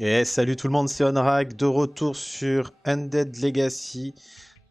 Et salut tout le monde, c'est Onrag, de retour sur Undead Legacy,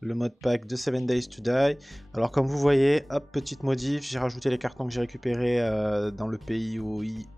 le mode pack de 7 Days to Die. Alors comme vous voyez, hop, petite modif, j'ai rajouté les cartons que j'ai récupérés euh, dans le pays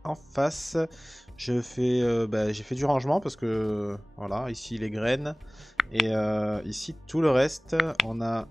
en face. Euh, bah, j'ai fait du rangement parce que, voilà, ici les graines. Et euh, ici tout le reste, on a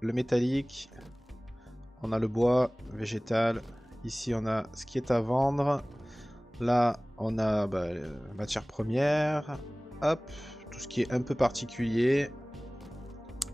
le métallique, on a le bois, végétal. Ici on a ce qui est à vendre. Là, on a bah, matière première. Hop, tout ce qui est un peu particulier.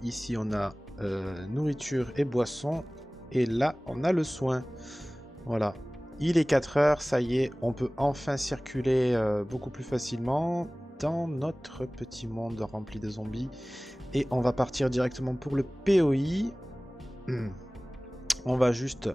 Ici, on a euh, nourriture et boisson. Et là, on a le soin. Voilà. Il est 4 heures, ça y est, on peut enfin circuler euh, beaucoup plus facilement dans notre petit monde rempli de zombies. Et on va partir directement pour le POI. On va juste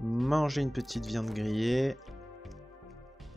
manger une petite viande grillée.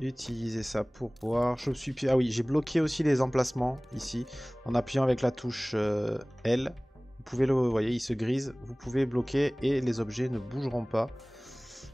Utiliser ça pour voir. Je suis... Ah oui, j'ai bloqué aussi les emplacements ici. En appuyant avec la touche euh, L. Vous pouvez le... Voyez, il se grise. Vous pouvez bloquer et les objets ne bougeront pas.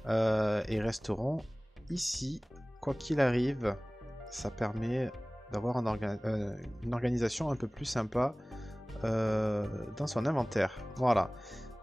Euh, et resteront ici. Quoi qu'il arrive, ça permet d'avoir euh, une organisation un peu plus sympa dans son inventaire. Voilà.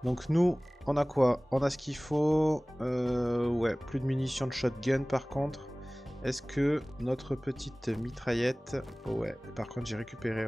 Donc nous, on a quoi? On a ce qu'il faut. ouais, plus de munitions de shotgun par contre. Est-ce que notre petite mitraillette... Oh ouais, par contre j'ai récupéré.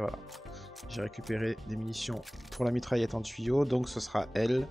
J'ai récupéré des munitions pour la mitraillette en tuyau, donc ce sera elle,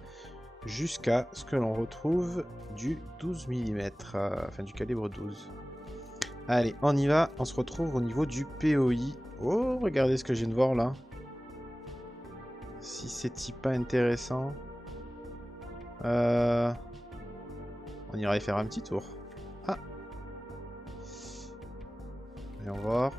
jusqu'à ce que l'on retrouve du 12 mm, euh, enfin du calibre 12. Allez, on y va, on se retrouve au niveau du POI. Oh, regardez ce que je viens de voir là. Si c'est pas intéressant... Euh... On ira y faire un petit tour. Voyons voir.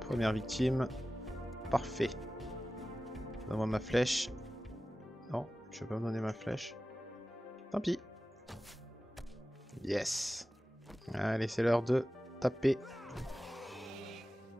Première victime. Parfait. Donne-moi ma flèche. Non, je vais pas me donner ma flèche. Tant pis. Yes. Allez, c'est l'heure de taper.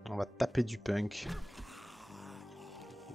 On va taper du punk.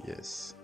Yes.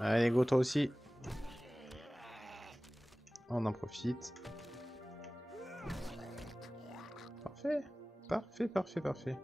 Allez, go toi aussi. On en profite. Parfait. Parfait, parfait, parfait.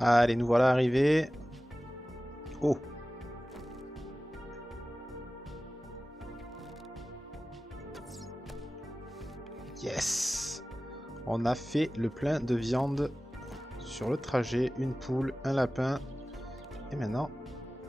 Allez, nous voilà arrivés. Oh Yes On a fait le plein de viande sur le trajet. Une poule, un lapin. Et maintenant,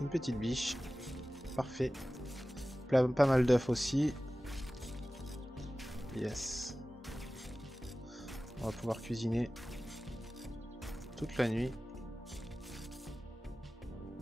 une petite biche. Parfait. Pas mal d'œufs aussi. Yes. On va pouvoir cuisiner toute la nuit.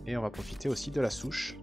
Et on va profiter aussi de la souche.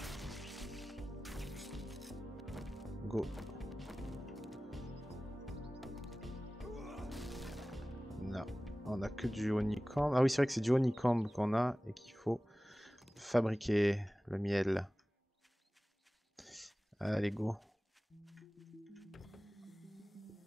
Go. Non, on a que du honeycomb. Ah oui, c'est vrai que c'est du honeycomb qu'on a et qu'il faut fabriquer le miel. Allez, go.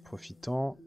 Profitons.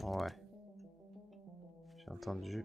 Ouais. J'ai entendu.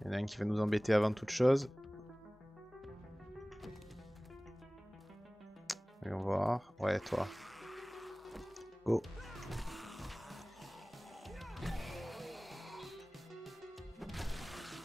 Il y en a un qui va nous embêter avant toute chose. Voyons voir. Ouais, toi. Go.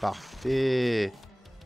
Parfait.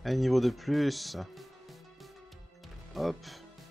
Un niveau de plus. Hop.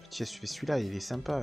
Petit celui-là, il est sympa.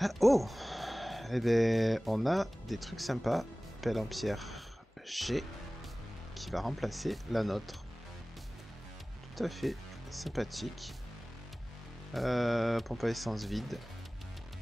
Ah, oh Eh ben, on a des trucs sympas. Pelle en pierre. J'ai qui va remplacer la nôtre. Tout à fait sympathique. Euh, pompe à essence vide.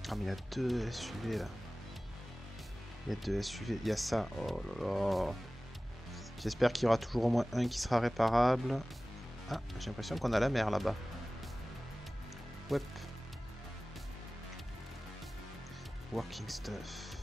Ah mais il y a deux SUV là. Il y a deux SUV. Il y a ça. Oh là là. J'espère qu'il y aura toujours au moins un qui sera réparable. Ah, j'ai l'impression qu'on a la mer là-bas. Wep. Working stuff.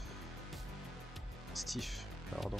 Steve. Pardon.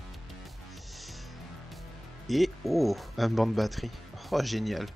Et, oh, un banc de batterie. Oh, génial.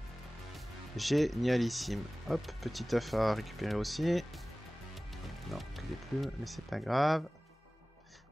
Génialissime. Hop, petit œuf à récupérer aussi. Non, que des plumes, mais c'est pas grave.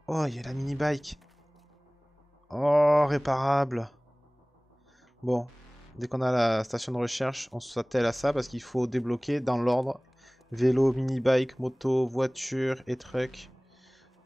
Oh, il y a la mini-bike. Oh, réparable. Bon, dès qu'on a la station de recherche, on s'attelle à ça parce qu'il faut débloquer dans l'ordre vélo, mini-bike, moto, voiture et truck.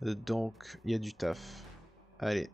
Euh, donc, il y a du taf. Allez.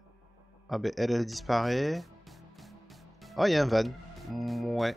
Ah ben, elle, elle disparaît. Oh, il y a un van. Ouais.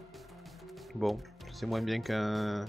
Bon, c'est moins bien qu'un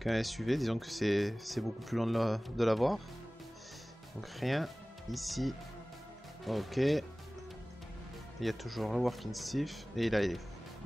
qu'un SUV. Disons que c'est beaucoup plus long de l'avoir. Donc rien ici. Ok. Il y a toujours un working stiff. Et là, il est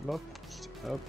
Hop. Hop.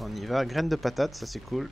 On y va. Graines de patate, ça c'est cool.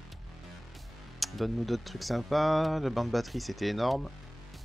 Donne-nous d'autres trucs sympas. Le banc de batterie, c'était énorme.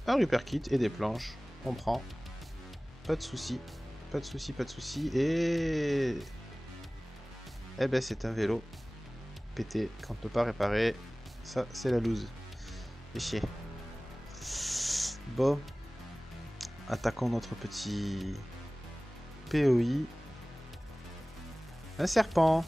Un repair kit et des planches. On prend. Pas de soucis. Pas de soucis, pas de soucis. Et... Eh ben, c'est un vélo. Pété, qu'on ne peut pas réparer. Ça, c'est la loose. Fais chier. Bon. Attaquons notre petit... POI. Un serpent.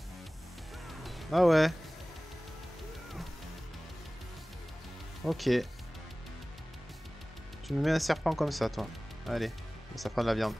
Ah ouais. Ok. Tu me mets un serpent comme ça, toi. Allez, ça fera de la viande.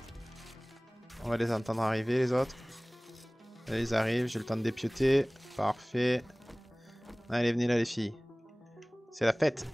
On va les entendre arriver, les autres. Allez, ils arrivent, j'ai le temps de dépioter. Parfait. Allez, venez là, les filles. C'est la fête.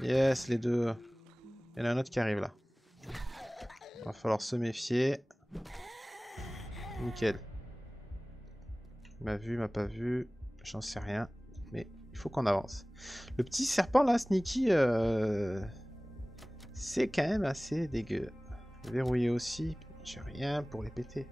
Yes, les deux. Il y en a un autre qui arrive là. Va falloir se méfier. Nickel. Il m'a vu, il m'a pas vu. J'en sais rien. Mais il faut qu'on avance. Le petit serpent là, Sneaky, euh, c'est quand même assez dégueu. Verrouillé aussi. J'ai rien pour les péter.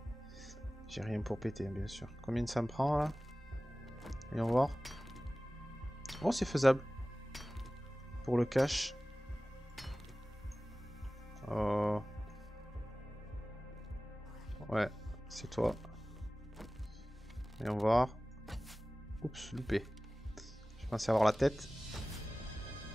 J'ai rien pour péter, bien sûr. Combien ça me prend là? Voyons voir. Oh, c'est faisable. Pour le cash. Oh. Ouais, c'est toi. Voyons voir. Oups, loupé. Je pensais avoir la tête.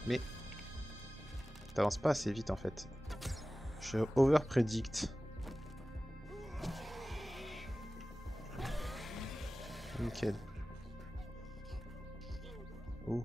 Mais... T'avances pas assez vite en fait. Je over predict. Nickel. Où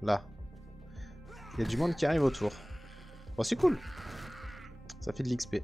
Là. Il y a du monde qui arrive autour. Bon, c'est cool. Ça fait de l'XP.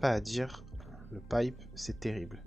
Pas à dire. Le pipe, c'est terrible.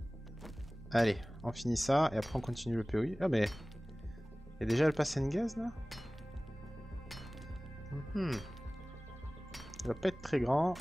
Allez, on finit ça et après on continue le POI. Ah mais... Il y a déjà le pass en gaz là? -hmm. Il va pas être très grand.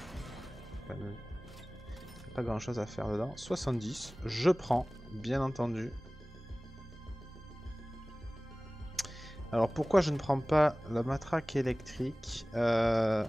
Il a pas grand chose à faire dedans. 70, je prends, bien entendu. Alors pourquoi je ne prends pas la matraque électrique? Euh,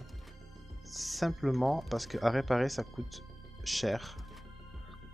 Simplement parce que à réparer ça coûte cher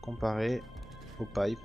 comparé au pipe.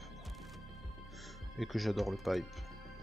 Et que j'adore le pipe,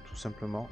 tout simplement.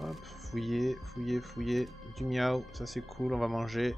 Hop, fouiller, fouiller, fouiller. Du miaou, ça c'est cool, on va manger.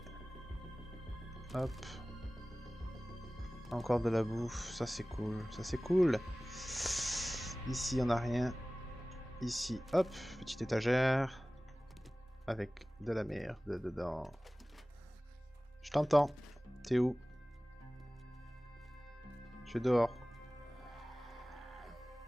Hop. Encore de la bouffe, ça c'est cool, ça c'est cool. Ici on a rien. Ici, hop, petite étagère. Avec de la merde dedans. Je t'entends. T'es où? Je suis dehors.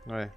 Ouais.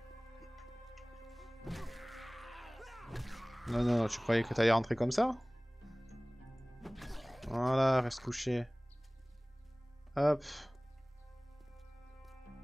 Non, non, tu croyais que t'allais rentrer comme ça Voilà, reste couché. Hop.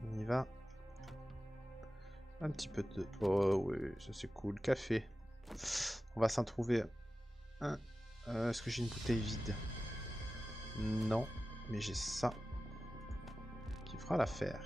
On y va. Un petit peu de... Oh oui, ça c'est cool. Café. On va s'en trouver. Euh, est-ce que j'ai une bouteille vide? Non. Mais j'ai ça. Qui fera l'affaire.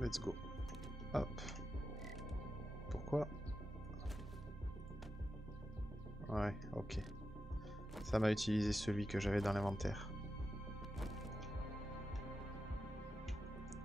Let's go. Hop. Pourquoi? Ouais, ok. Ça m'a utilisé celui que j'avais dans l'inventaire.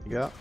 Les gars.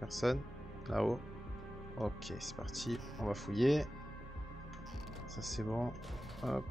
Personne. Là-haut. Ok, c'est parti. On va fouiller. Ça c'est bon. Hop.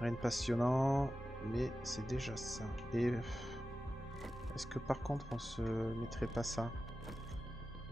Rien de passionnant. Mais c'est déjà ça. Et est-ce que par contre on se mettrait pas ça?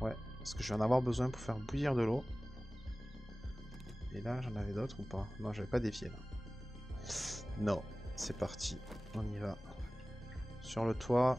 Ouais, Parce que je vais en avoir besoin pour faire bouillir de l'eau. Et là, j'en avais d'autres ou pas? Non, j'avais pas défié là. Non, c'est parti. On y va. Sur le toit.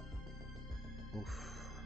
Ouf.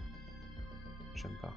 J'aime pas.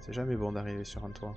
C'est jamais bon d'arriver sur un toit.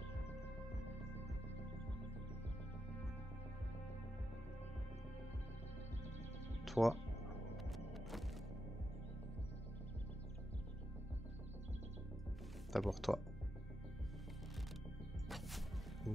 Toi. D'abord toi. In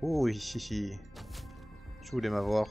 Oh, hihi. Tu voulais m'avoir.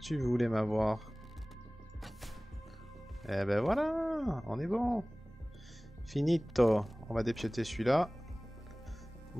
Tu voulais m'avoir. Eh ben voilà, on est bon. Finito. On va dépioter celui-là.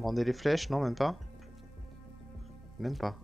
Rendez les flèches Non, même pas? Même pas.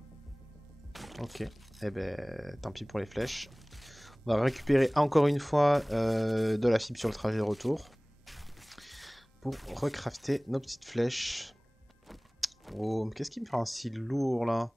Ok. Eh ben, tant pis pour les flèches. On va récupérer encore une fois euh, de la fibre sur le trajet retour pour recrafter nos petites flèches. Oh, qu'est-ce qui me rend si lourd là?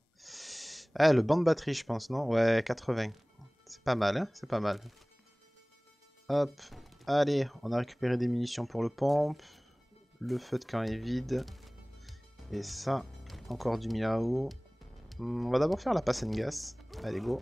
Ah, le banc de batterie, je pense, non? Ouais, 80. C'est pas mal, hein? C'est pas mal. Hop. Allez, on a récupéré des munitions pour le pompe. Le feu de camp est vide. Et ça, encore du miaou. Hmm, on va d'abord faire la passe and gas. Allez, go.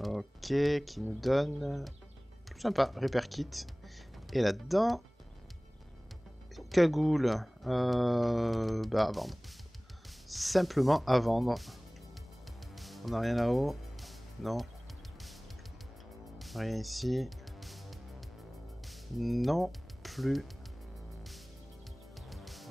Ok, qui nous donne... Sympa, repair kit. Et là-dedans, cagoule. Euh, bah, à vendre. Simplement à vendre. On n'a rien là-haut. Non. Rien ici. Non plus.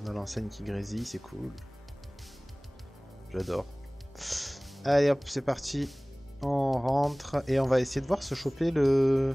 On a l'enseigne qui grésille, c'est cool. J'adore. Allez hop, c'est parti. On rentre et on va essayer de voir se choper le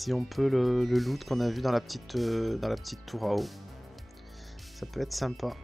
si on peut le, loot qu'on a vu dans la petite euh, dans la petite tour à eau. Ça peut être sympa.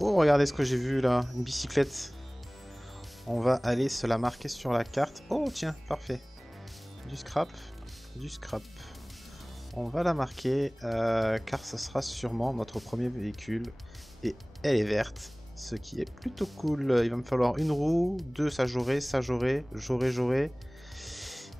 Oh, regardez ce que j'ai vu là, une bicyclette. On va aller se la marquer sur la carte. Oh, tiens, parfait. Du scrap, du scrap. On va la marquer euh, car ça sera sûrement notre premier véhicule et elle est verte, ce qui est plutôt cool. Il va me falloir une roue, deux ça j'aurai, ça j'aurai, j'aurai, j'aurai.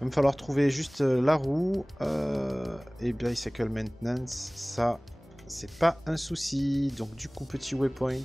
Il va me falloir trouver juste euh, la roue euh, et bicycle maintenance. Ça, c'est pas un souci. Donc du coup, petit waypoint.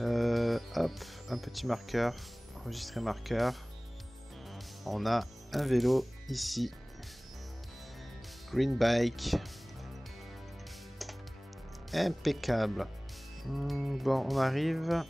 Euh, hop, un petit marqueur. Enregistrer marqueur. On a un vélo ici. Green bike. Impeccable. Hmm, bon, on arrive.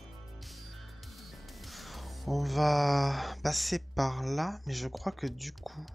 On va passer par là, mais je crois que du coup...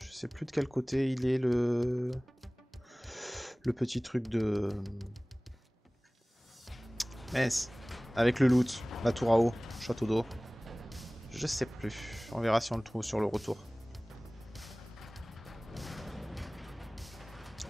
Je sais plus de quel côté il est le... Le petit truc de... Mess. Avec le loot, la tour à eau, château d'eau. Je sais plus. On verra si on le trouve sur le retour.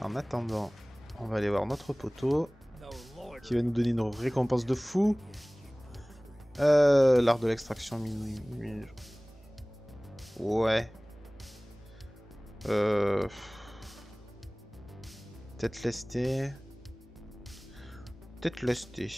En attendant, on va aller voir notre poteau. Qui va nous donner une récompense de fou. Euh, L'art de l'extraction Ouais. Euh... Tête lestée. Tête lestée.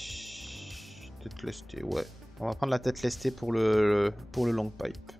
Tête lestée, ouais. On va prendre la tête lestée pour le, long pipe.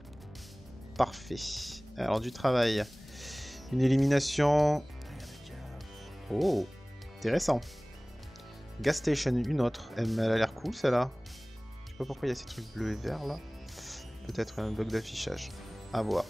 Parfait. Alors du travail. Une élimination. Oh, intéressant. Gas station, une autre. Elle a l'air cool celle-là pas pourquoi il y a ces trucs bleus et verts là. Peut-être un bug d'affichage. À voir.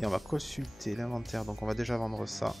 Et on va consulter l'inventaire. Donc on va déjà vendre ça.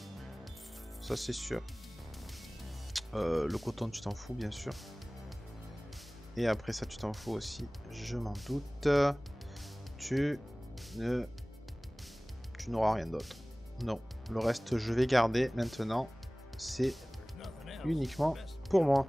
Ça c'est sûr. Euh, le coton tu t'en fous bien sûr. Et après ça tu t'en fous aussi. Je m'en doute. Tu ne... Tu n'auras rien d'autre. Non. Le reste je vais garder maintenant. C'est uniquement pour moi.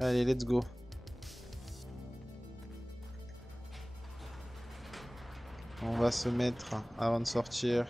Allez, let's go. On va se mettre avant de sortir.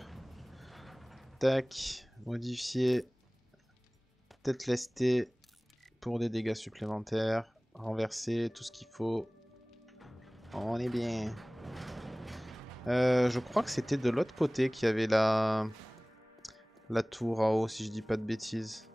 Tac, modifier. Tête lestée pour des dégâts supplémentaires. Renverser, tout ce qu'il faut. On est bien. Euh, je crois que c'était de l'autre côté qu'il y avait la... la tour en haut, si je dis pas de bêtises.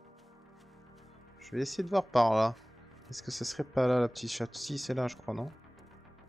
Je vais essayer de voir par là. Est-ce que ce serait pas là la petite château Si, c'est là, je crois, non?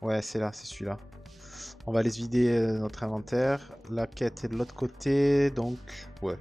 Ouais, c'est là, c'est celui-là. On va aller vider euh, notre inventaire. La quête est de l'autre côté, donc ouais.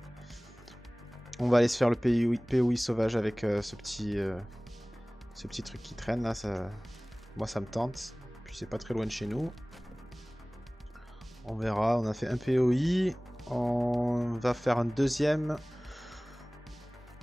On va aller se faire le POI, sauvage avec euh, ce petit euh, ce petit truc qui traîne là. Moi ça me tente. Puis c'est pas très loin de chez nous. On verra. On a fait un POI. On va faire un deuxième.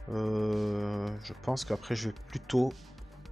je pense qu'après je vais plutôt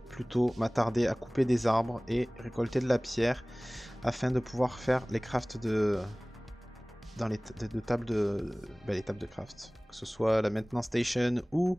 plutôt m'attarder à couper des arbres et récolter de la pierre afin de pouvoir faire les crafts de dans les de, tables de ben, les tables de craft que ce soit la maintenance station ou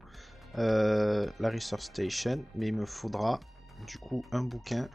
euh, la resource station. Mais il me faudra du coup un bouquin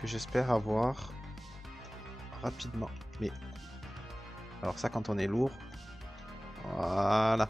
que j'espère avoir rapidement. Mais alors ça quand on est lourd voilà.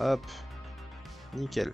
Hop. Nickel.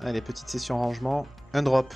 Allez petite session rangement. Un drop.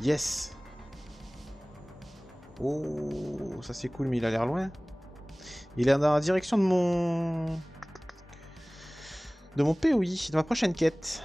Yes Oh, ça c'est cool, mais il a l'air loin. Il est dans la direction de mon... De mon POI, de ma prochaine quête.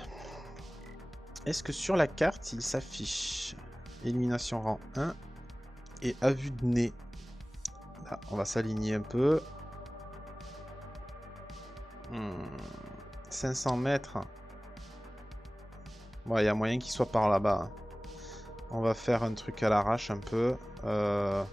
Est-ce que sur la carte, il s'affiche? Élimination rang 1 et à vue de nez. On va s'aligner un peu. 500 hmm, mètres. Ouais, il y a moyen qu'il soit par là-bas. On va faire un truc à l'arrache un peu. Euh,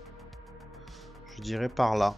je dirais par là.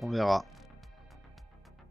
On verra.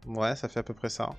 Ouais, ça fait à peu près ça.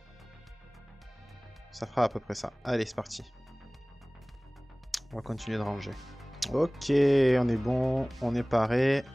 Ça fera à peu près ça. Allez, c'est parti. On va continuer de ranger. Ok, on est bon, on est paré.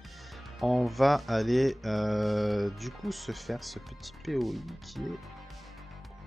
On va aller euh, du coup se faire ce petit POI qui est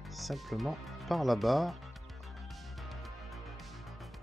simplement par là-bas.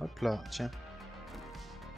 Hop là, tiens.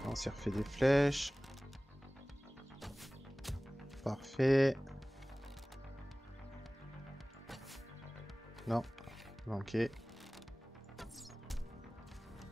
On s'est refait des flèches. Parfait. Non. Ok.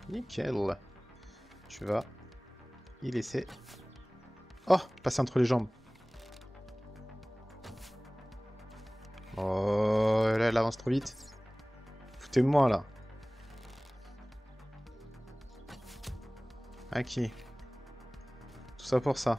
Nickel. Tu vas y laisser. Oh Passer entre les jambes. Oh, là, elle avance trop vite. Foutez-moi, là. Ok. Tout ça pour ça.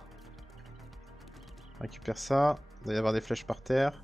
récupère ça. Il doit y avoir des flèches par terre.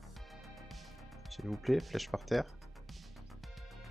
S'il vous plaît, flèches par terre.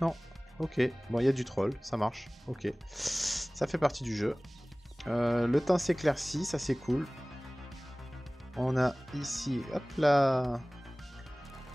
Non. Ok. Bon, il y a du troll. Ça marche. Ok. Ça fait partie du jeu. Euh, le temps s'éclaircit. Ça, c'est cool. On a ici... Hop là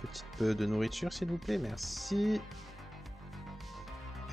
Petite peu de nourriture, s'il vous plaît. Merci.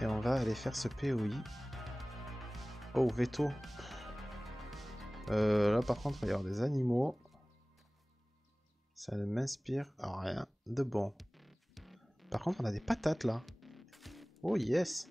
Et on va aller faire ce POI. Oh, veto. Euh, là, par contre, il va y avoir des animaux. Ça ne m'inspire rien de bon. Par contre, on a des patates, là. Oh, yes.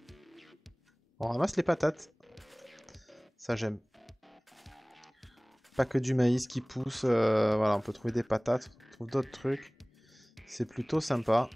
On ramasse les patates. Ça, j'aime. Pas que du maïs qui pousse. Euh, voilà, on peut trouver des patates. On trouve d'autres trucs. C'est plutôt sympa.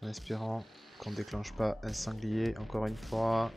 En espérant qu'on ne déclenche pas un sanglier encore une fois.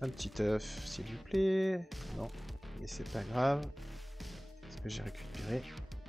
Un petit œuf, s'il vous plaît. Non, mais c'est pas grave. Parce que j'ai récupéré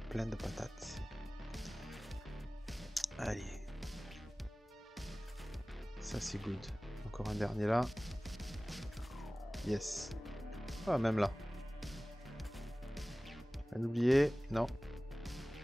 plein de patates. Allez. Ça, c'est good. Encore un dernier là. Yes. Ah, même là. Un oublié. Non.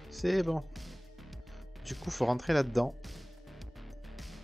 C'est bon. Du coup, faut rentrer là-dedans.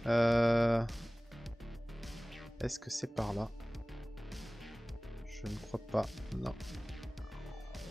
Euh... Est-ce que c'est par là? Je ne crois pas. Non.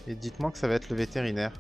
Et dites-moi que ça va être le vétérinaire.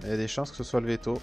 Il y a des chances que ce soit le veto.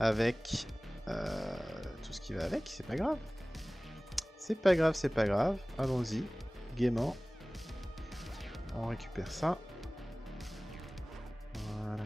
Avec euh, tout ce qui va avec, c'est pas grave. C'est pas grave, c'est pas grave. Allons-y, gaiement. On récupère ça. Voilà.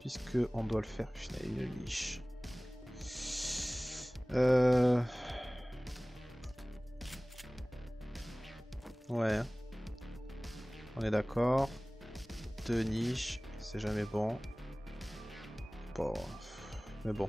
Puisque on doit le faire, il une niche. Euh... Ouais. On est d'accord. Deux niches, c'est jamais bon. Bon. Mais bon.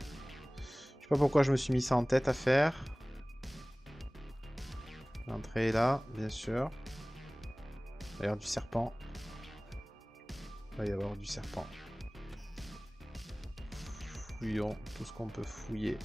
Je sais pas pourquoi je me suis mis ça en tête à faire. L'entrée est là, bien sûr. Il du serpent. Il va y avoir du serpent. Fouillons tout ce qu'on peut fouiller.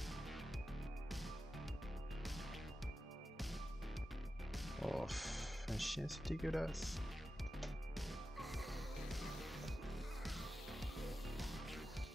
Un chien, c'est dégueulasse.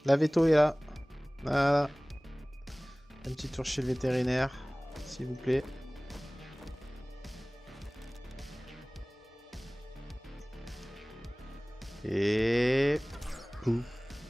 La veto est là. Voilà. Un petit tour chez le vétérinaire, s'il vous plaît. Et...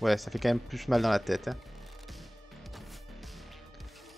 Ouais, ça fait quand même plus mal dans la tête. Hein.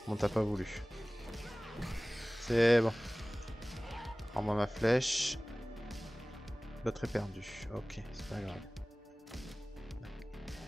Bon, pas voulu. C'est bon. Rends-moi ma flèche. L'autre est perdu. Ok, c'est pas grave.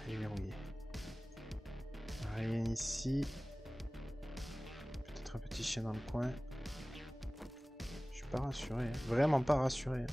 Il est. Rien ici. Peut-être un petit chien dans le coin. Je suis pas rassuré. Hein. Vraiment pas rassuré. Hein.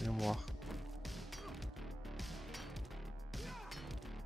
Viens voir.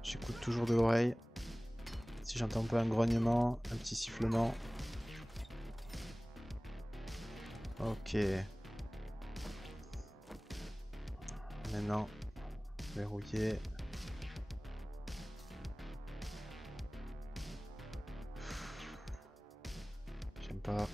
J'écoute toujours de l'oreille. Si j'entends un peu un grognement, un petit sifflement. Ok. Maintenant, verrouiller. J'aime pas.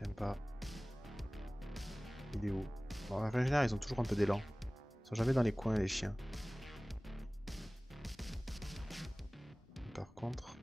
J'aime pas. Il est où? Bon, En général, ils ont toujours un peu d'élan. Ils sont jamais dans les coins, les chiens. C'est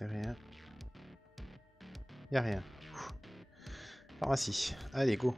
Rien. Y a rien. Pharmacie. Allez, go.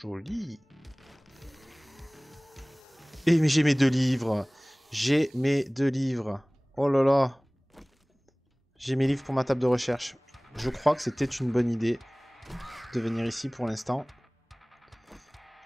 Joli. Et mais j'ai mes deux livres. J'ai mes deux livres. Oh là là. J'ai mes livres pour ma table de recherche. Je crois que c'était une bonne idée de venir ici pour l'instant.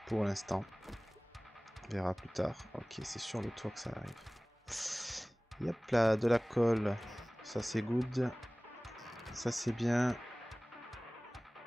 Pour l'instant. On verra plus tard. Ok, c'est sur le toit que ça arrive. Yep là, de la colle. Ça c'est good. Ça c'est bien.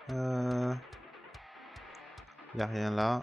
Euh... Y a rien là.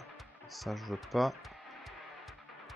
Ça je veux pas.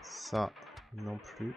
Ça non plus.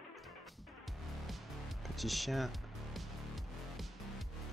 Petit chien.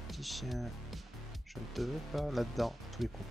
Petit chien. Je ne te veux pas là-dedans. Tous les coups.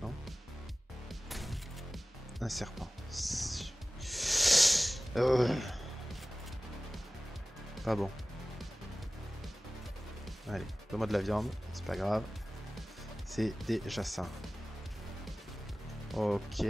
Non Un serpent. Pas bon. Allez, donne-moi de la viande, c'est pas grave. C'est déjà ça. Ok.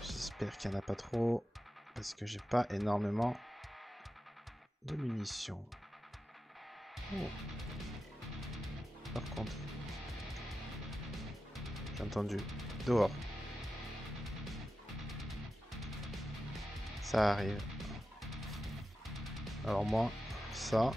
J'espère qu'il n'y en a pas trop. Parce que j'ai pas énormément de munitions. Oh. Par contre, j'ai entendu dehors. Ça arrive. Alors moi, ça,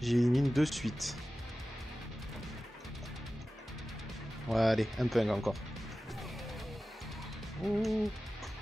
j'élimine de suite. Ouais, allez, un peu encore. Ouh,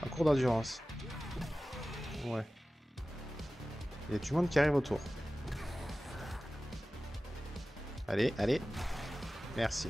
un cours d'endurance. Ouais. Il y a le monde qui arrive autour. Allez, allez. Merci.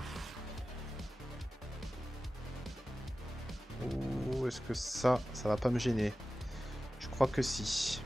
Ouh, est-ce que ça, ça va pas me gêner? Je crois que si.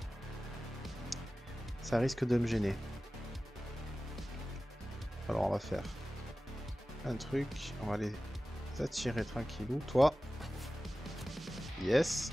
Ça risque de me gêner. Alors on va faire un truc. On va les attirer tranquillou. Toi. Yes.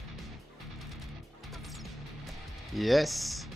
Yes.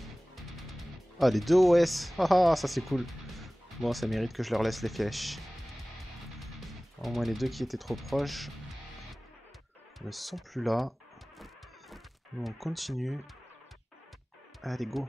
Ah, les deux OS. Ah, ah, ça c'est cool. Bon, ça mérite que je leur laisse les flèches. Au moins les deux qui étaient trop proches ne sont plus là. Nous, on continue. Allez, go.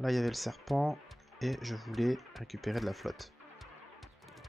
Là, il y avait le serpent. Et je voulais récupérer de la flotte.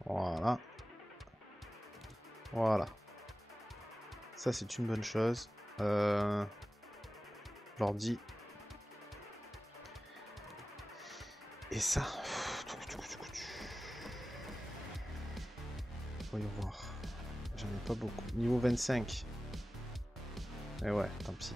Voilà. Voilà. Ça, c'est une bonne chose. Euh... L'ordi. Et ça. Voyons voir. J'en ai pas beaucoup. Niveau 25. Et ouais, tant pis.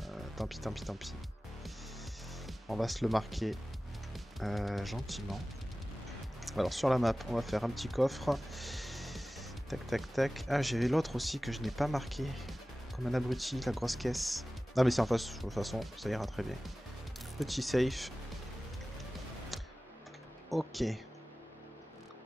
Euh, tant pis, tant pis, tant pis. On va se le marquer euh, gentiment. Alors sur la map, on va faire un petit coffre. Tac, tac, tac. Ah, j'avais l'autre aussi que je n'ai pas marqué. Comme un abruti, la grosse caisse. Ah mais c'est en face, de toute façon, ça ira très bien. Petit safe. Ok.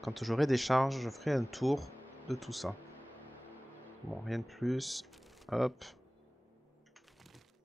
Quand j'aurai des charges, je ferai un tour de tout ça. Bon, rien de plus. Hop.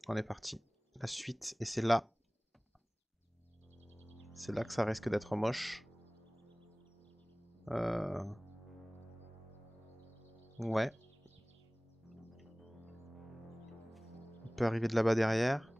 On est parti. La suite, et c'est là C'est là que ça risque d'être moche. Euh... Ouais. On peut arriver de là-bas derrière.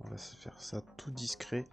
On va se faire ça tout discret.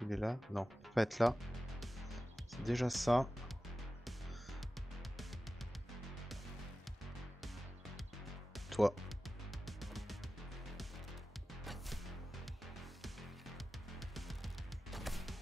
Il est là? Non, il peut pas être là. C'est déjà ça.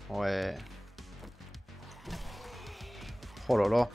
Ouais. Oh là là.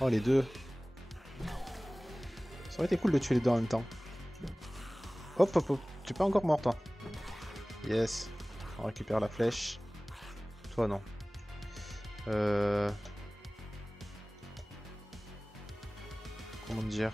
Oh les deux. Ça aurait été cool de tuer les deux en même temps. Hop hop hop. Tu es pas encore mort toi. Yes. On récupère la flèche. Toi non. Euh... Comment dire?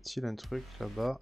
A-t-il un truc là-bas?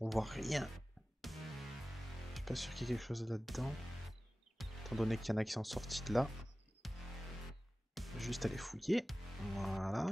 On voit rien. Je suis pas sûr qu'il y ait quelque chose là-dedans. Étant donné qu'il y en a qui sont sortis de là. Juste aller fouiller. Voilà.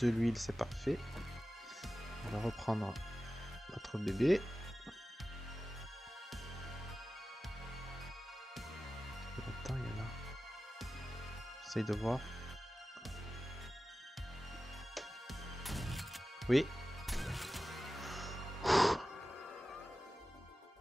De l'huile, c'est parfait. On va reprendre notre bébé. Là-dedans, il y en a. J'essaye de voir.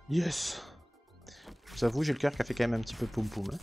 Yes Je vous avoue, j'ai le cœur qui a fait quand même un petit peu poum poum. Hein.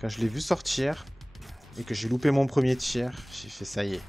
Quand je l'ai vu sortir et que j'ai loupé mon premier tir, j'ai fait ça y est.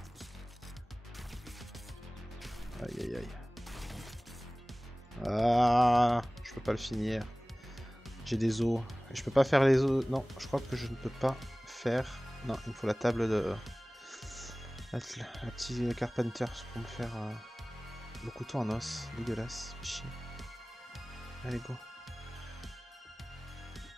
Aïe aïe aïe. Ah, je peux pas le finir. J'ai des os. Je peux pas faire les os. Non, je crois que je ne peux pas faire. Non, il me faut la table de. La petite carpenter pour me faire euh, le couteau en os. Dégueulasse. Chier. Allez, go.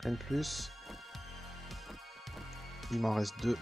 Rien de plus. Il m'en reste deux.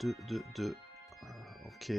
Deux, deux, deux. Euh, ok.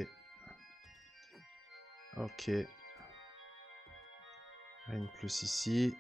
Ok. Rien de plus ici.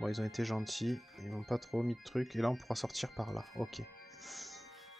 Bon, ils ont été gentils. Ils m'ont pas trop mis de trucs. Et là, on pourra sortir par là. Ok.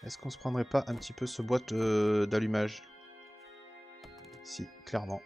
Est-ce qu'on se prendrait pas un petit peu ce boîte euh, d'allumage? Si, clairement.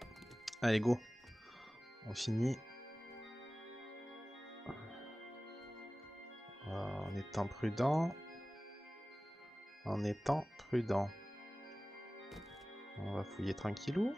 Allez, go. On finit. En étant prudent. En étant prudent. On va fouiller tranquillou.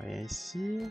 Rien ici.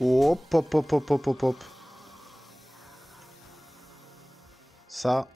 Hop, hop, hop, hop, hop, hop, Ça,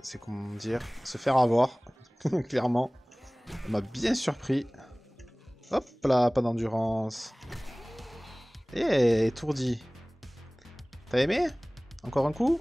c'est comment dire, se faire avoir, clairement. On m'a bien surpris. Hop là, pas d'endurance. Eh, étourdi. T'as aimé? Encore un coup?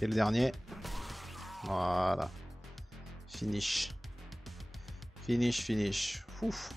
Et le dernier. Voilà. Finish. Finish, finish. Ouf.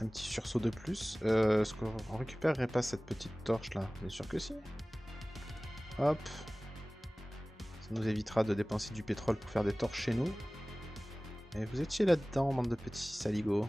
Un petit sursaut de plus. Euh, Est-ce qu'on récupérerait pas cette petite torche là Bien sûr que si. Hop. Ça nous évitera de dépenser du pétrole pour faire des torches chez nous. Et vous étiez là-dedans, bande de petits saligots.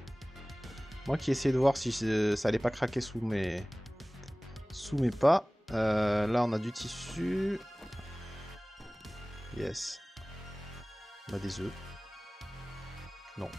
Moi qui essayais de voir si ça allait pas craquer sous mes, sous mes pas. Euh, là, on a du tissu. Yes. On a des œufs. Non.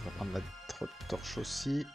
On va prendre la torche aussi.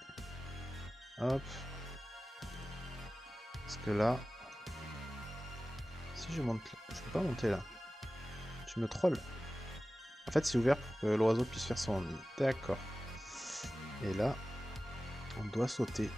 Hop. Parce que là... Si je monte... Je peux pas monter là. Je me troll. En fait, c'est ouvert pour que l'oiseau puisse faire son nid. D'accord. Et là, on doit sauter.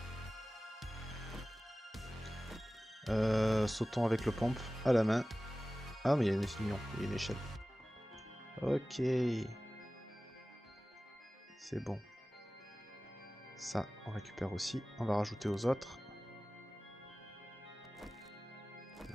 Euh, sautons avec le pompe à la main. Ah, mais il y a une échelle. Ok. C'est bon. Ça, on récupère aussi. On va rajouter aux autres.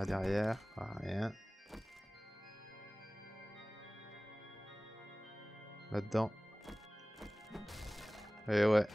Derrière, rien. Là-dedans. Et ouais.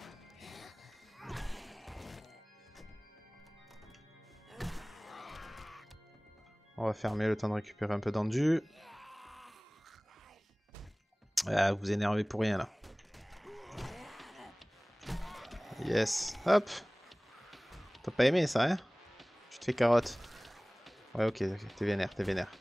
On va fermer le temps de récupérer un peu d'endu. Ah, vous énervez pour rien là. Yes. Hop. T'as pas aimé ça, hein? Tu te fais carotte. Ouais, ok, ok. T'es vénère, t'es vénère.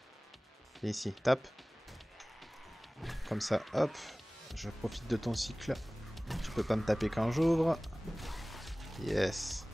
Viens ici, tape. Comme ça, hop. Je profite de ton cycle. Tu peux pas me taper quand j'ouvre. Yes.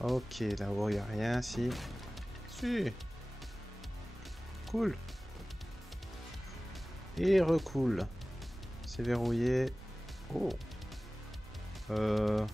Ok, là-haut, il a rien, si. Si. Cool. Et recoule. C'est verrouillé. Oh. Euh...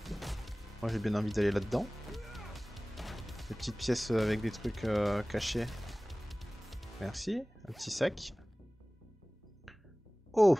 Moi, j'ai bien envie d'aller là-dedans. Des petites pièces avec des trucs euh, cachés. Merci. Un petit sac. Oh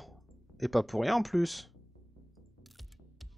Et pas pour rien en plus.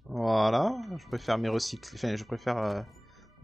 Voilà. Je préfère mes recycler. Enfin, je préfère euh,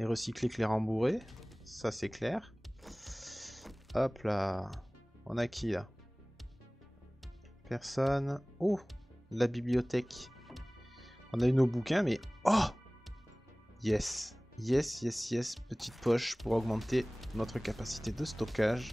les recycler que les rembourrer. Ça, c'est clair. Hop là. On a qui là? Personne. Oh La bibliothèque. On a eu nos bouquins, mais... Oh Yes Yes, yes, yes. Petite poche pour augmenter notre capacité de stockage.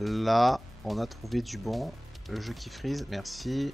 Là, on a trouvé du bon. Le jeu qui freeze, merci.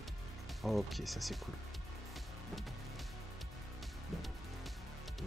Ok, ça c'est cool.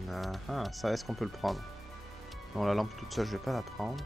Ah, ah, ça est-ce qu'on peut le prendre? Non, la lampe toute seule, je vais pas la prendre.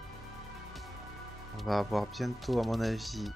On va avoir bientôt, à mon avis,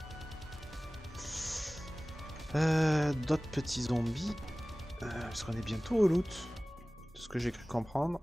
euh, d'autres petits zombies. Euh, parce qu'on est bientôt au loot. Ce que j'ai cru comprendre.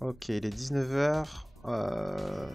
Ok, il est 19h. Euh,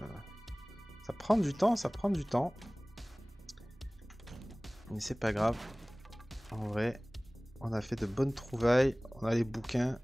ça prend du temps, ça prend du temps. Mais c'est pas grave. En vrai, on a fait de bonnes trouvailles. On a les bouquins.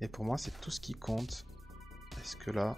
Et pour moi, c'est tout ce qui compte. Est-ce que là,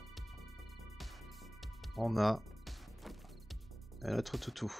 on a un autre toutou?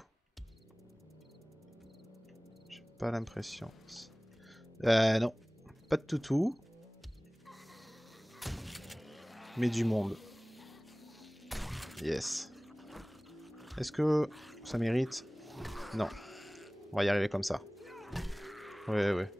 J'ai pas l'impression. Euh, non. Pas de toutou. Mais du monde. Yes. Est-ce que ça mérite? Non. On va y arriver comme ça. Ouais, ouais.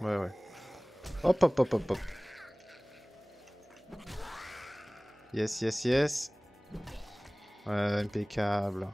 Ouais, ouais. Hop, hop, hop, hop, hop. Yes, yes, yes. Ouais, impeccable.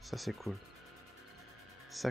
Ça, c'est cool. Ça...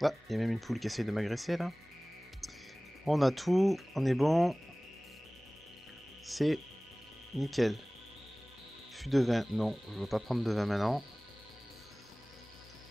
Ah, il y a même une poule qui essaye de m'agresser, là. On a tout, on est bon. C'est nickel. Fût de vin, non, je veux pas prendre de vin maintenant.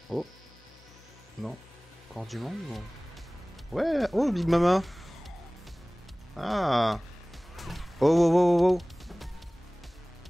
Oh, non, encore du monde Ouais, oh Big Mama. Ah. Oh, oh, oh, oh, oh.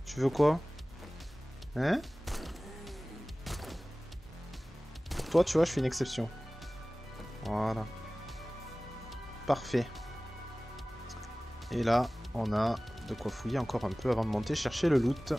Tu veux quoi? Hein? Tu vois, je fais une exception. Voilà. Parfait. Et là, on a de quoi fouiller encore un peu avant de monter chercher le loot.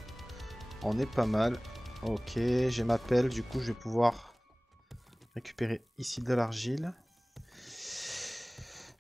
On est pas mal. Ok, j'ai ma pelle, du coup je vais pouvoir récupérer ici de l'argile.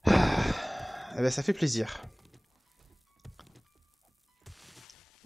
Eh ben ça fait plaisir.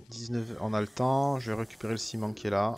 19, on a le temps, je vais récupérer le ciment qui est là.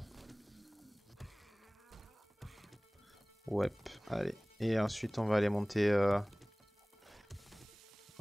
Ouais, allez. Et ensuite on va aller monter euh,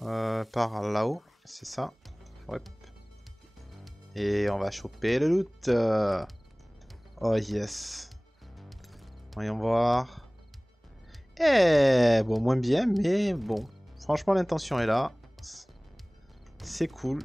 euh, par là-haut, c'est ça. Ouais. Et on va choper le loot. Oh yes. Voyons voir. Eh, bon, moins bien, mais bon. Franchement, l'intention est là. C'est cool.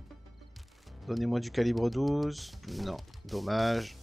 Donnez-moi du calibre 12. Non, dommage.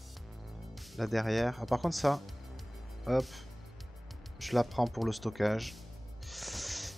Là derrière. Ah, par contre, ça. Hop. Je la prends pour le stockage.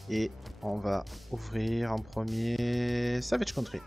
Et on va ouvrir en premier Savage Country.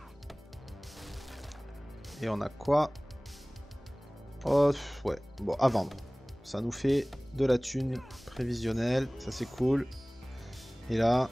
Et on a quoi? Oh, ouais. Bon, à vendre. Ça nous fait de la thune prévisionnelle. Ça, c'est cool. Et là,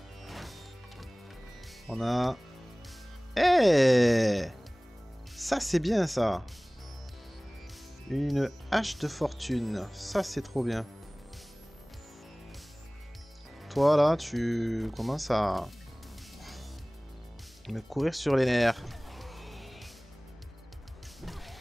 on a... Eh Ça, c'est bien, ça. Une hache de fortune. Ça, c'est trop bien. Toi, là, tu commences à me courir sur les nerfs.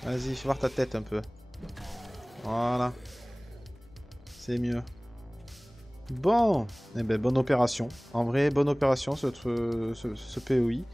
Vas-y, fais voir ta tête un peu. Voilà. C'est mieux. Bon. Eh ben, bonne opération. En vrai, bonne opération, ce, ce, ce POI.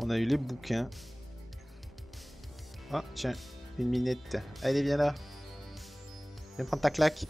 On a eu les bouquins. Ah, tiens. une minute. Allez, viens là. Viens prendre ta claque.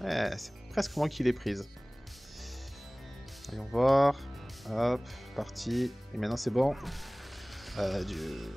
C'est presque moi qui l'ai prise. Voyons voir. Hop, parti. Et maintenant c'est bon. Adieu.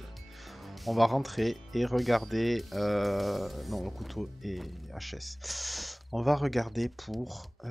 On va rentrer et regarder... Euh, non, le couteau et HS. On va regarder pour euh,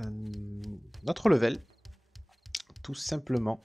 notre level. Tout simplement.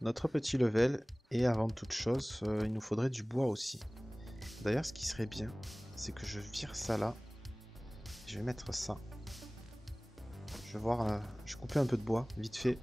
Notre petit level. Et avant toute chose, euh, il nous faudrait du bois aussi. D'ailleurs, ce qui serait bien, c'est que je vire ça là. Je vais mettre ça. Je vais voir, euh, je vais couper un peu de bois, vite fait.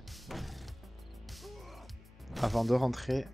Avant de rentrer.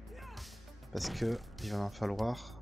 Parce que il va en falloir.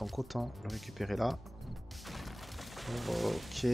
Donc autant le récupérer là. Ok.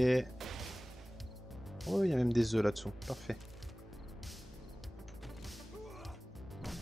Oh, il y a même des œufs là-dessous. Parfait.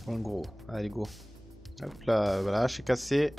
En gros. Allez, go. Hop là, voilà, je suis cassé.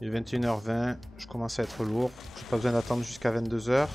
Il est 21h20, je commence à être lourd. J'ai pas besoin d'attendre jusqu'à 22h.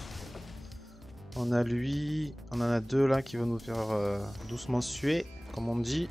On a lui, on en a deux là qui vont nous faire euh, doucement suer, comme on dit.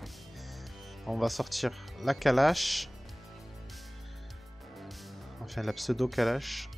On va sortir la calache. Enfin, la pseudo calache.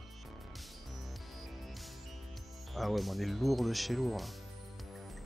Ah ouais, mais on est lourd de chez lourd.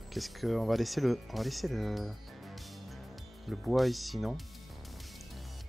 Qu'est-ce que... On va laisser le... On va laisser le... Le bois ici, non?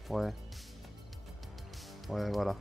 Ouais. Ouais, voilà.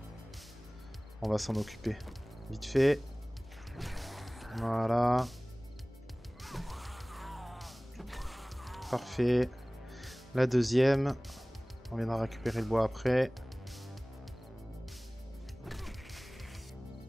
On va s'en occuper. Vite fait. Voilà. Parfait. La deuxième. On viendra récupérer le bois après.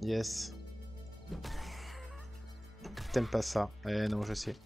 Yes. T'aimes pas ça. Eh non, je sais.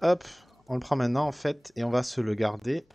Hop, on le prend maintenant en fait et on va se le garder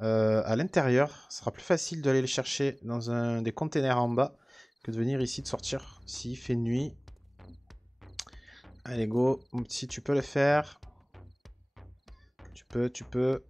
euh, à l'intérieur. Ce sera plus facile d'aller le chercher dans un des containers en bas que de venir ici de sortir s'il fait nuit. Allez go, mon petit, tu peux le faire. Tu peux, tu peux.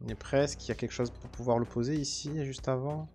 On est presque. Il y a quelque chose pour pouvoir le poser ici, juste avant.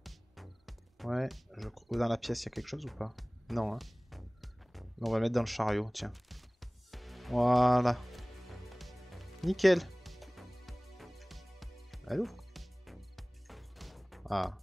Ouais, je... dans la pièce, il y a quelque chose ou pas? Non, hein. On va le mettre dans le chariot, tiens. Voilà. Nickel. Allô? Ah.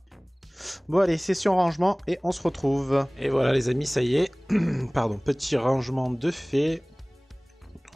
Bon allez, session rangement et on se retrouve. Et voilà les amis, ça y est. Pardon, petit rangement de fait.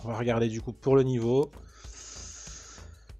On va regarder du coup pour le niveau.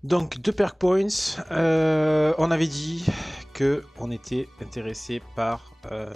Donc, deux perk points. Euh, on avait dit que on était intéressé par euh,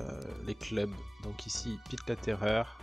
les clubs. Donc ici, Pit la Terreur.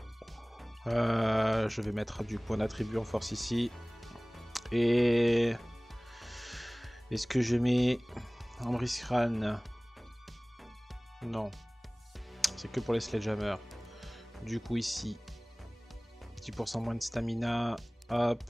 Euh, je vais mettre du point d'attribut en force ici. Et... Est-ce que je mets Ambrisran Non. C'est que pour les Sledgehammer. Du coup ici, 10% moins de stamina. Hop.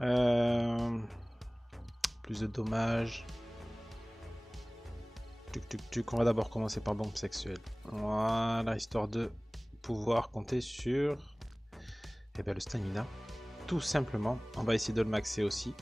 Euh, plus de dommages. Tuc, tuc. On va d'abord commencer par bombe sexuelle. Voilà, histoire de pouvoir compter sur eh bien, le stamina. Tout simplement. On va essayer de le maxer aussi.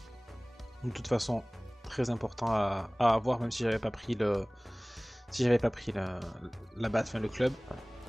De toute façon, très important à, avoir, même si j'avais pas pris le. Si j'avais pas pris la, la enfin le club,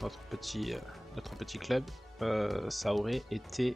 notre petit, euh, notre petit club, euh, ça aurait été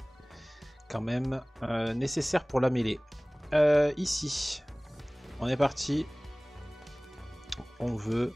quand même euh, nécessaire pour la mêlée. ici, on est parti. On veut.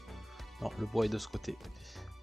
Non, le bois est de ce côté.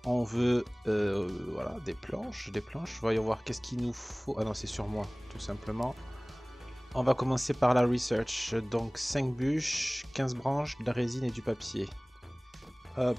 On veut voilà, des planches, des planches. Voyons voir qu'est-ce qu'il nous faut. Ah non, c'est sur moi, tout simplement. On va commencer par la research. Donc 5 bûches, 15 branches, de la résine et du papier. Hop.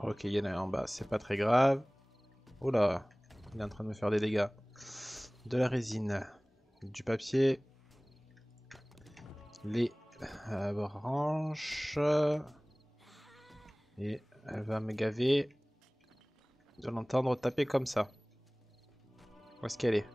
Ok, il y en a un en bas, c'est pas très grave. Oh là, il est en train de me faire des dégâts. De la résine, du papier, les euh, branches. Et elle va me gaver de l'entendre taper comme ça. Où est-ce qu'elle est,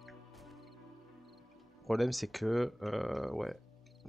Le problème c'est que... Euh, ouais.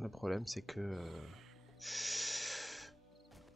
Le problème c'est que... Euh,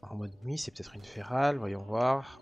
en mode nuit c'est peut-être une férale, voyons voir.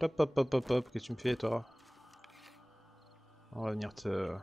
Hop hop hop hop hop, que tu me fais toi? On va venir te...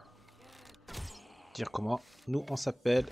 dire comment nous on s'appelle.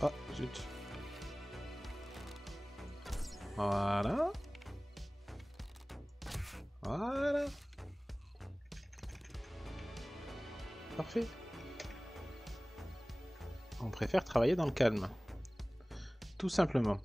Ah zut. Voilà. Voilà. Parfait. On préfère travailler dans le calme. tout simplement.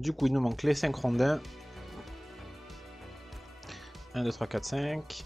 Du coup, il nous manque les 5 rondins. 1, 2, 3, 4, 5.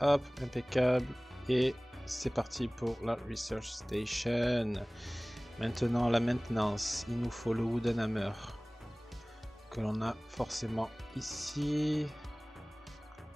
Hop, impeccable. Et c'est parti pour la Research Station. Maintenant, la maintenance. Il nous faut le Wooden Hammer. Que l'on a forcément ici.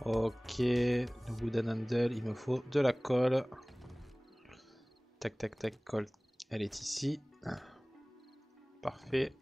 Ok, le Wooden Handle, il me faut de la colle. Tac, tac, tac, colle. Elle est ici. Parfait.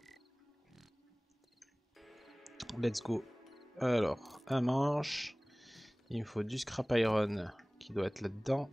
Let's go. Alors, un manche. Il me faut du scrap iron qui doit être là-dedans.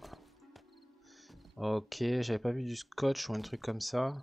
Ok, j'avais pas vu du scotch ou un truc comme ça.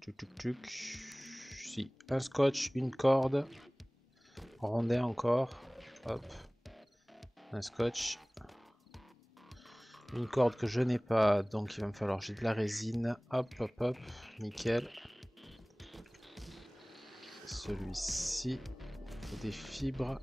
Tuc, tuc, tuc. Si, un scotch, une corde. Rondin encore. Hop. Un scotch. Une corde que je n'ai pas, donc il va me falloir j'ai de la résine. Hop, hop, hop. Nickel. Celui-ci. Des fibres.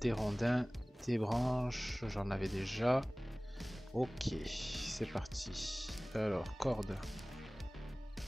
Des rondins. Des branches. J'en avais déjà. Ok, c'est parti. Alors, corde.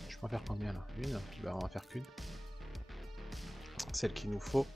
Je peux en faire combien là? Une? Ben, On va faire qu'une. Celle qu'il nous faut.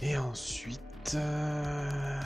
Et ensuite, euh,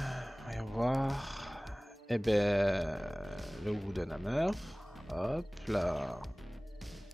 voyons voir. Eh ben, le wooden hammer. Hop là.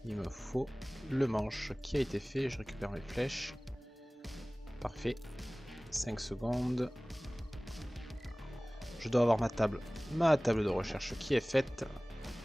Il me faut le manche qui a été fait. Je récupère mes flèches. Parfait. 5 secondes. Je dois avoir ma table. Ma table de recherche qui est faite.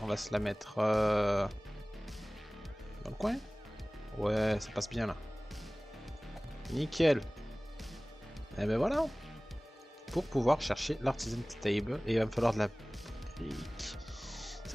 On va se la mettre euh, dans le coin. Ouais, ça passe bien là. Nickel. Et eh ben voilà. Pour pouvoir chercher l'artisan table. Et il va me falloir de la.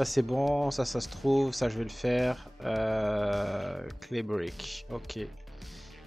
C'est bon, ça ça se trouve, ça je vais le faire. Euh, clay ok.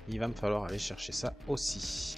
Il va me falloir aller chercher ça aussi.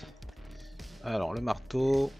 Alors le marteau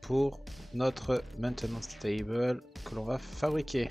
pour notre maintenance table que l'on va fabriquer.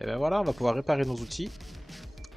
Et ben voilà, on va pouvoir réparer nos outils,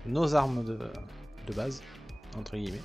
nos armes de, base, entre guillemets.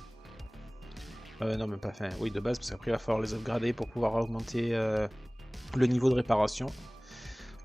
Euh, non, même pas. Enfin, oui, de base, parce qu'après, il va falloir les upgrader pour pouvoir augmenter euh, le niveau de réparation.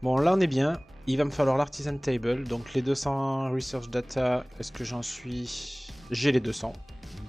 Bon, là, on est bien. Il va me falloir l'artisan table. Donc, les 200 research data, est-ce que j'en suis? J'ai les 200.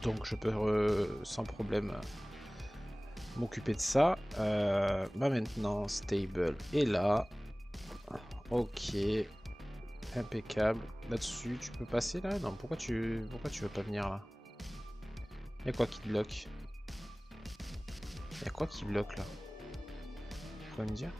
Donc, je peux euh, sans problème m'occuper de ça. ma maintenance table est là. Ok. Impeccable. Là-dessus, tu peux passer là? Non, pourquoi tu, pourquoi tu veux pas venir là? Y'a quoi qui bloque? Y'a quoi qui bloque là? Faut me dire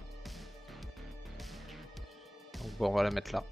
Donc bon, on va la mettre là.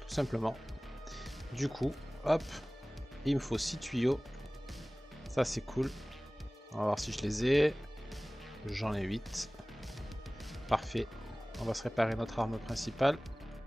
Tout simplement. Du coup, hop, il me faut 6 tuyaux. Ça c'est cool. On va voir si je les ai. J'en ai 8. Parfait. On va se réparer notre arme principale.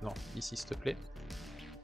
Non, ici s'il te plaît.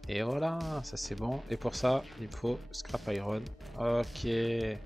Et voilà, ça c'est bon. Et pour ça, il faut scrap iron. Ok. Et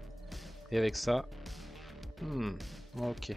avec ça, hmm, ok.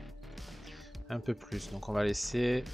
Un peu plus. Donc on va laisser.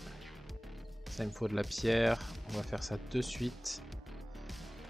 Ça, il me faut de la pierre. On va faire ça de suite.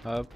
Hop.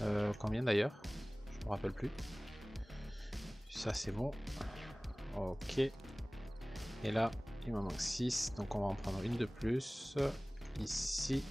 Euh, combien d'ailleurs? Je me rappelle plus. Ça c'est bon. Ok. Et là, il m'en manque 6. Donc on va en prendre une de plus. Ici.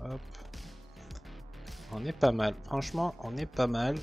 Hop. On est pas mal. Franchement, on est pas mal.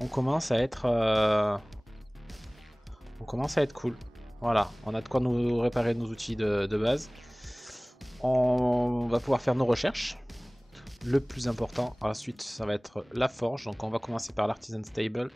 On commence à être... Euh, on commence à être cool. Voilà, on a de quoi nous réparer nos outils de, base. On va pouvoir faire nos recherches. Le plus important, ensuite, ça va être la forge. Donc on va commencer par l'artisan stable.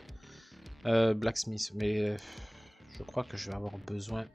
Euh, blacksmith, mais je crois que je vais avoir besoin...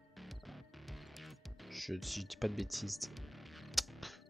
Je, si je dis pas de bêtises,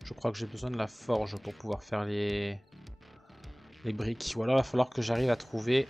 je crois que j'ai besoin de la forge pour pouvoir faire les, briques. Ou alors il va falloir que j'arrive à trouver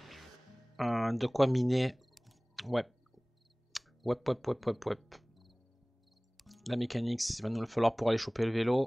de quoi miner. Ouais. La mécanique, il va nous le falloir pour aller choper le vélo.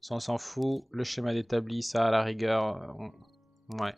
Ça, on s'en fout. Le schéma d'établi, ça, à la rigueur. Euh, ouais.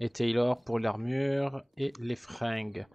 Et Taylor pour l'armure et les fringues.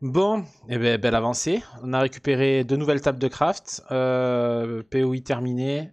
Bon, eh ben, belle avancée. On a récupéré deux nouvelles tables de craft. Euh, POI terminé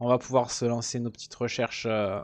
on va pouvoir se lancer nos petites recherches euh,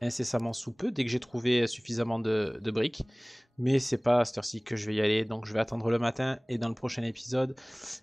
incessamment sous peu, dès que j'ai trouvé suffisamment de, briques. Mais c'est pas à cette heure-ci que je vais y aller, donc je vais attendre le matin. Et dans le prochain épisode,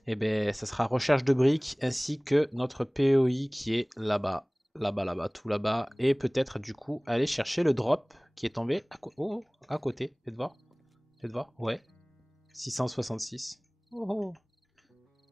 eh ben, ça sera recherche de briques, ainsi que notre POI qui est là-bas, là-bas, là-bas, tout là-bas. Et peut-être du coup aller chercher le drop qui est tombé à, oh, à côté. Faites voir. Faites voir. Ouais. 666. Oh.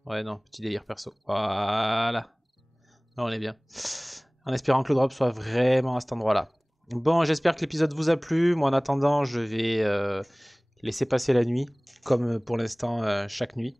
Ouais, non, petit délire perso. Voilà. on est bien. En espérant que le drop soit vraiment à cet endroit-là. Bon, j'espère que l'épisode vous a plu. Moi, en attendant, je vais euh, laisser passer la nuit, comme pour l'instant, euh, chaque nuit.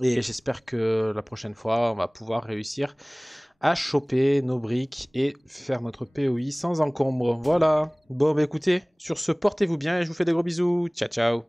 Et j'espère que la prochaine fois, on va pouvoir réussir à choper nos briques et faire notre POI sans encombre. Voilà. Bon, bah écoutez, sur ce, portez-vous bien et je vous fais des gros bisous. Ciao, ciao.